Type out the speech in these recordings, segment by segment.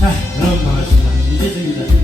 자, 여러분 반갑습니다. 이재승입니다.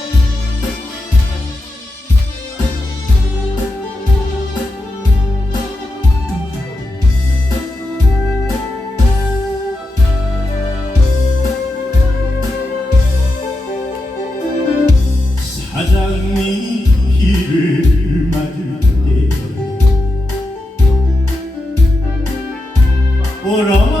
오라마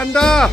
간다.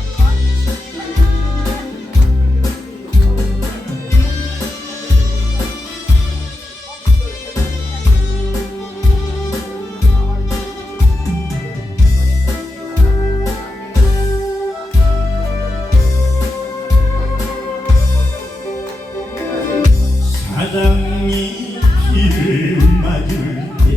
사랑이 길을 맞을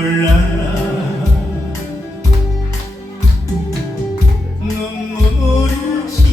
몰라. 눈물인지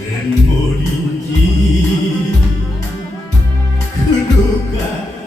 냇물인지 그누가